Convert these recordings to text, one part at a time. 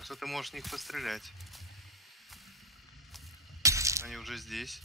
Так что ты можешь в них пострелять. Они уже здесь.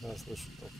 Да, слышу так.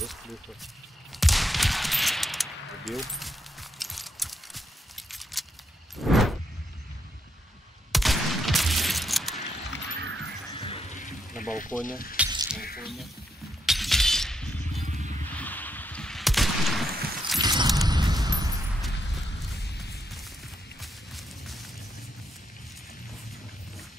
Без плюха. Убил. На балконе. балконе.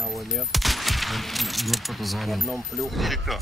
Одного нет. Кто-то В одном плюх. Или кто?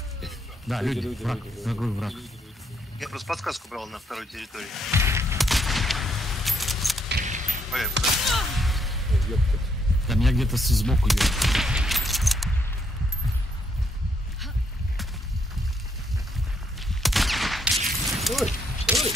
Да, Люди, люди, люди, враг, люди, люди. враговой враг. Я просто подсказку брал на второй территории. Ой, подожди. Да меня где-то сбоку идет. Ой, ой.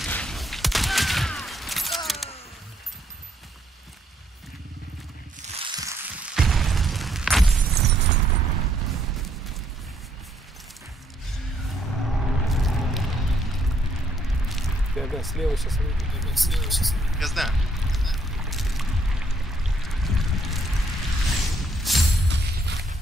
Да, да, слева сейчас выйдет. Да, слева сейчас Я знаю.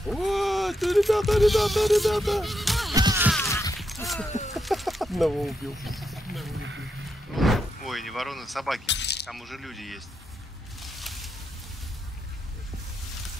О, это ребята, ребята, ребята. Одного убил. Ой, не вороны, собаки. Там уже люди есть.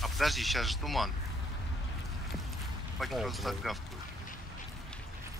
А подожди, сейчас же туман. Собаки А, просто это так гавкают.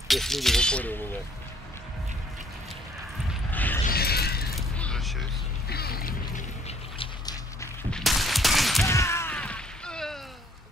Есть люди в упоре у меня.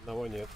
Одного нет.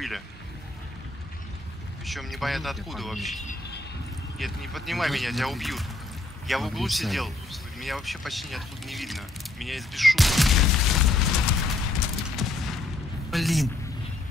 Убили. Причем непонятно Ну, откуда вообще. Нет, не поднимай Ну, меня, тебя убьют. Я в углу сидел. Меня вообще почти ниоткуда не видно. Меня из бесшумно. Блин.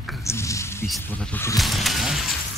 Как бесит вот это перестрелка, а?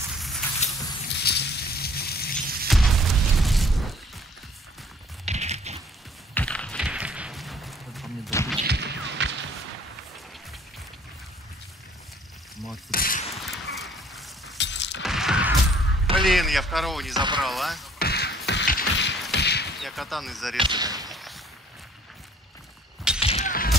Второго не забрал, а? Я катаны зарезали.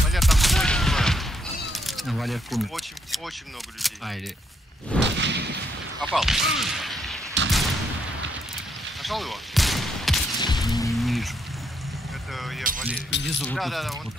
Валер, там ходит двое. Валер умер. Очень, очень много людей. А, или... Попал. Нашел его? Не, не- вижу. Это я, Валерий. Внизу вот Да, тут, да, да, вот.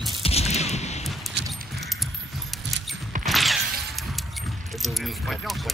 Это Блин, вниз поднялся?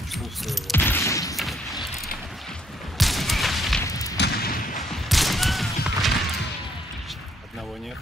Нет.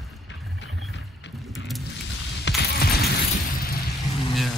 Не.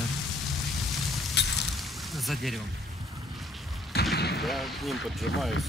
За деревом. Я к ним поджимаюсь,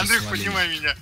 Андрей, свалили. поднимай меня.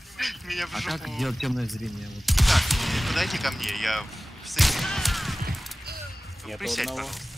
Меня А жопу. как делать темное зрение? Вот. Так, подойди ко мне, я в Нету Присядь, одного. пожалуйста.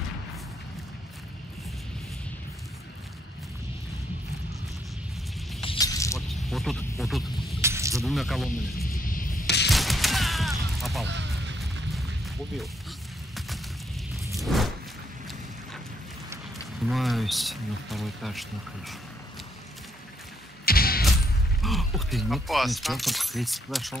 Нет, Опасно. нет, только третий подошел.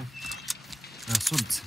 А, с улицы.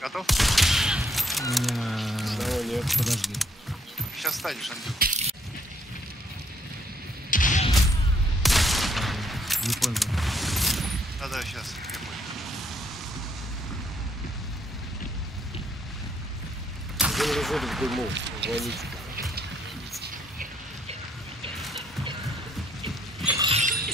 Готов? Меня... Одного нет. Подожди. Сейчас станешь, Андрей. Да-да-да, сейчас. Один лежит в дыму, в вонючке.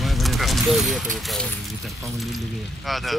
Давай, по-моему, нету никого? Виталь, по-моему, левее. А, да,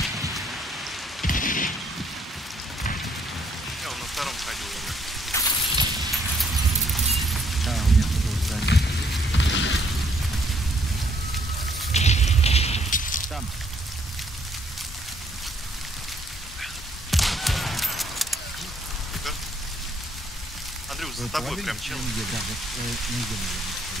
тобой правильно? прям чел. Нигде, да, вот э, нигде, наверное? Там.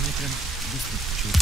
Мне прям быстро чуть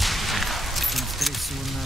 Он, скорее всего, на...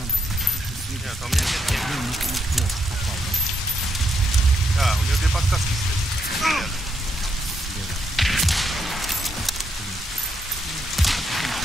Нет, а у меня нет, нет. Ну, ну, плохо попал, да? А, у него две подсказки, кстати. Ребята. Лево.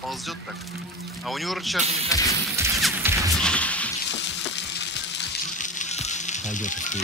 ползет так. А у него рычажный механизм. Пойдет, ты,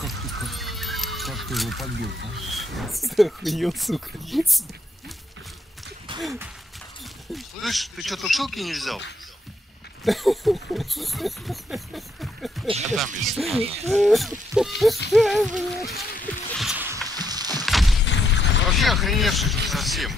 как ты, как, как ты его подбил, а? Охуел, сука. Слышь, ты что, тушилки не взял? А там есть. Вообще охреневший совсем.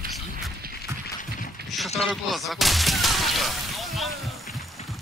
Еще второй класс закончил.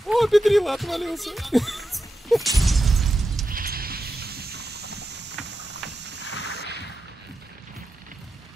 О, Петрила отвалился.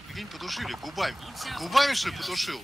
Прикинь, потушили губами. Губами что ли потушил?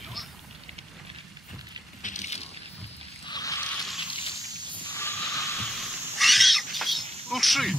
Туши!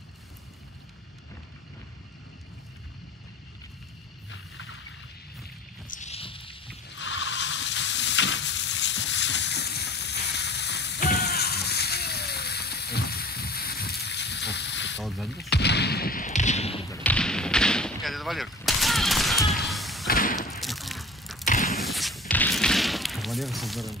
Со здоровьем.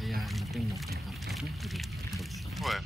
Я не понял, как там одну или больше. Какое?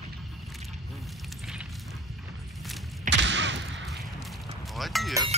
Молодец.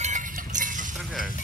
Стреляет.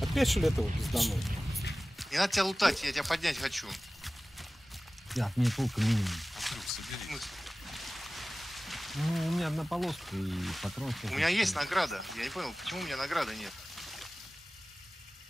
Опять что ли этого пизданул? Не надо тебя лутать, я тебя поднять хочу. Я, мне толка минимум. Ну, у меня одна полоска и патрон. У меня есть награда. Я не понял, почему у меня награды нет.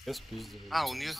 Я спиздил. А, у нее...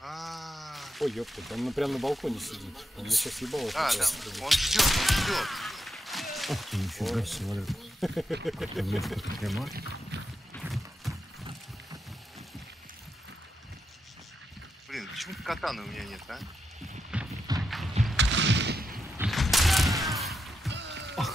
А, Ой, ёпта, он на- прям на балконе сидит. Он мне сейчас ебало. да, хотел да. Он ждет, он ждет. Ух ты, нифига себе. Блин, почему катаны у меня нет, а?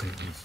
Охренеть.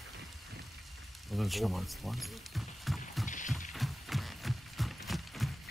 Вот это шаманство.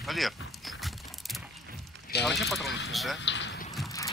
Валер, а Да. вообще патронов нет, да?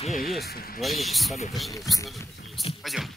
Не, есть. Двойных пистолетов есть. Пойдем.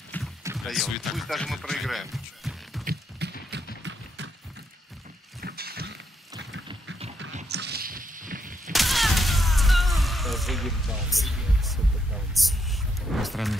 Даем. Пусть даже мы проиграем. Заебал, блядь. С другой стороны.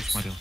Просто смотрел.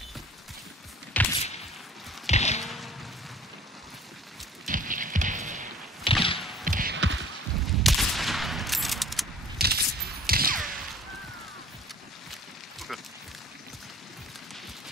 Супер.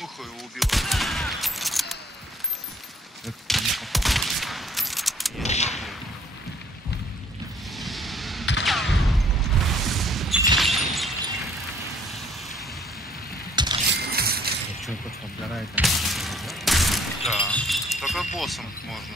Ухо его убило. Это не попал. Я не могу. Что то обгорает. Да. Только боссом можно.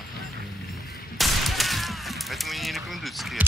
Поэтому не рекомендуют скелет.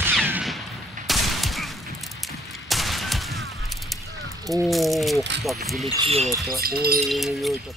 Ох, как залетело-то. Ой-ой-ой, как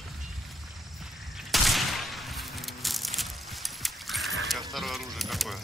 Сейчас второе оружие какое?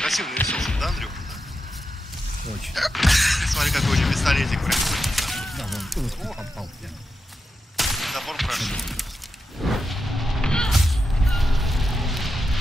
Красиво нарисован, да, Андрюх? Очень. Ты смотри, какой у него пистолетик прям. Да, вон, вот попал прям. Набор прошил.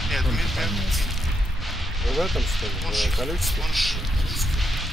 Нет, Только ми- ми- понес. Вы в этом, что ли? Он, В ш- количестве? он ш-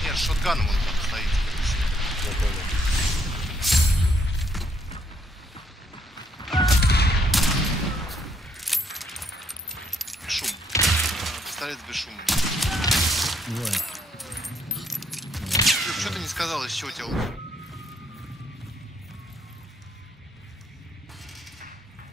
Нет, шотганом он там стоит. Я понял. Шум. Пистолет без шума. Двое. Люк, что ты не сказал, из чего тебя лук?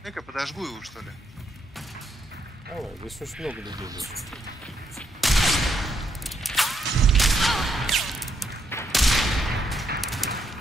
Дай-ка подожгу его, что ли. Давай, здесь очень много людей.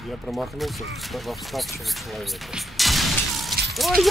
Я промахнулся во вставшего человека. Ой!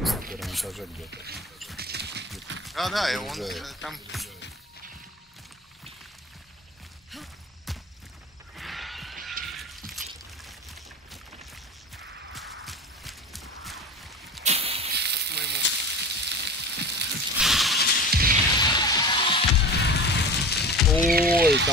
На первом этаже где-то. А, да, и он э, там...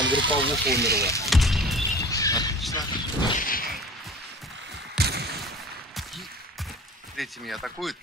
там групповуха умерла. Отлично. Третий меня атакует.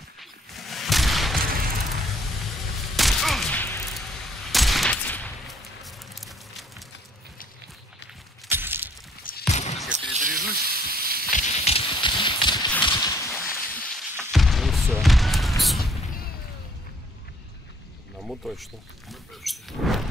Ну все. Одному точно. Меня. Свалиться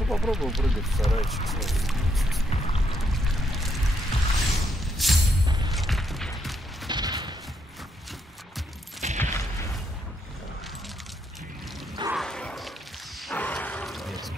Ну попробуй прыгать в сарайчик сразу.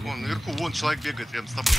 Вон, наверху, вон человек бегает рядом с тобой.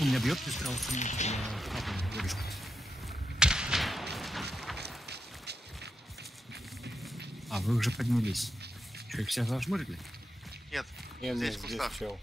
Он меня бьет, вырежку. А, вы уже поднялись. Их всех зажмурили? Нет, Не, не, Здесь в здесь кустах. не вы.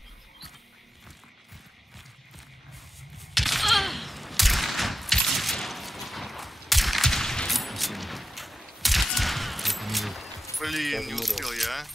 блин, не Зажмурился. успел я, а.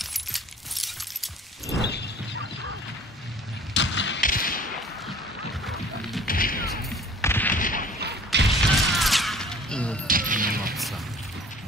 Молодца.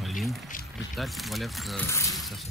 Блин. Виталь, Валерка, Саша.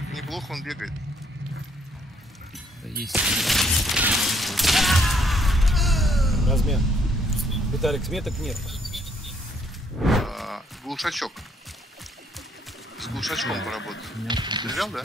Неплохо он бегает. Да есть. Размен. Виталик, меток нет. А, глушачок. С глушачком Да. поработать. Стрелял, да?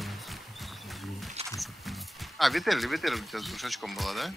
А, Витерли, Витерли у тебя с глушачком была, да?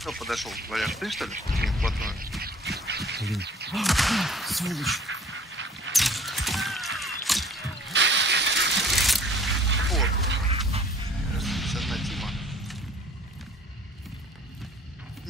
Кто подошел? Валяр, ты что ли? Нет, плотной. Блин. Сволочь.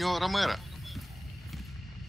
Него Ромеро.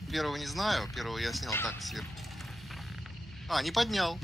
Первого не знаю, первого я снял так сверху. А, не поднял.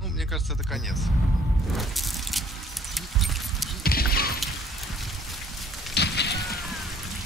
Ну, мне кажется, это конец.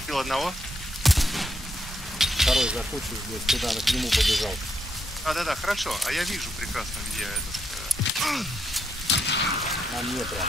Убил одного. Второй за кучу здесь, туда, к нему побежал. А, да-да, хорошо. А я вижу прекрасно, где я этот... э, На метра.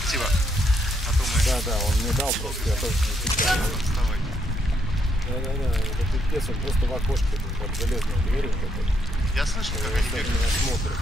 Спасибо. А то мы... Да, да, он мне дал просто, я тоже не. Вставай. Да-да-да, это пипец, он просто в окошке, был, как железная дверь вот эта. Я слышал, как они Просто бегают. меня смотрит.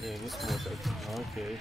Не, не смотрит. Ну, Окей.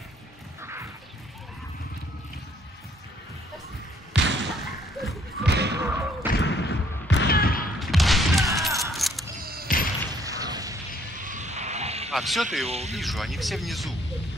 А, все, ты его вижу, они все внизу.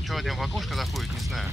Че один в окошко заходит, не знаю.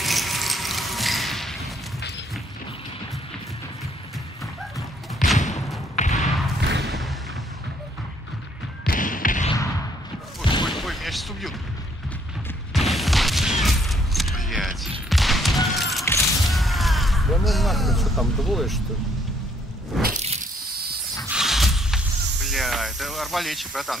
Арбалетчик, братан.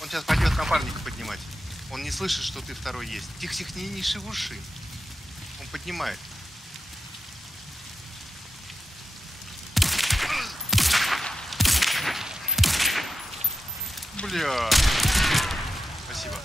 Он сейчас пойдет напарника поднимать. Он не слышит, что ты второй есть. Тихо, не, не шевуши. Он поднимает. Бля. Спасибо.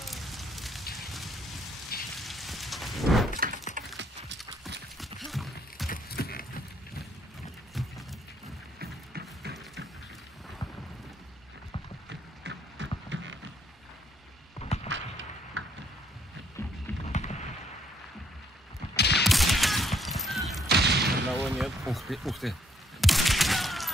Ты, ух ты.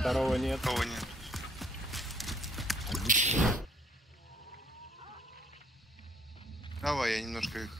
второго нет. Кого нет? Давай, я немножко их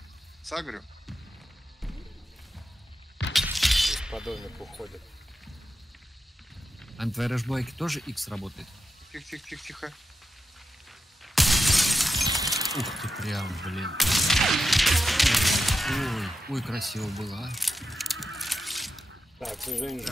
сагрю. По домику ходит. А на твоей рожблайке тоже X работает? Тихо, тихо, тихо, тихо. Ух ты, прям, блин. Ой, ой, красиво было, а. Так, Женя,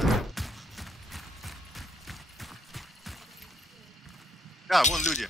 Да, вон люди.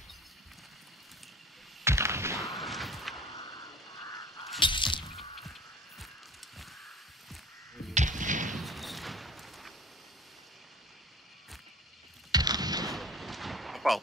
Попал.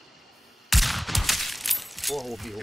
о, убил.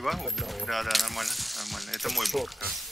Да, да, нормально, нормально. Это мой был как раз.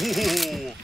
О,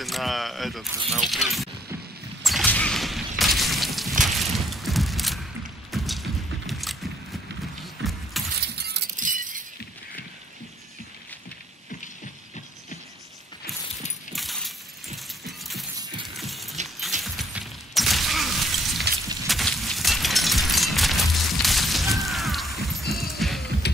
На этот, на упреждение.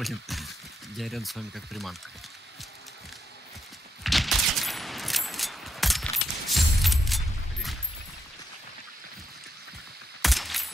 Блин, я рядом с вами как приманка.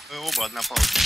Вы оба одна палочка.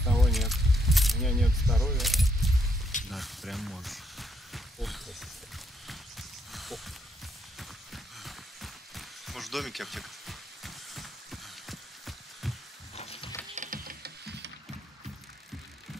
Одного нет. У меня нет здоровья. Да, прям можешь. Ох, Может, в домике аптека?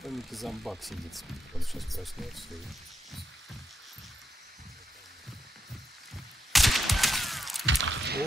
В домике зомбак сидит. Он сейчас проснется и... О,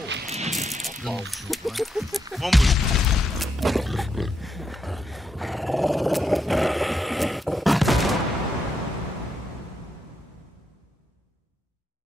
попал. Бомбу?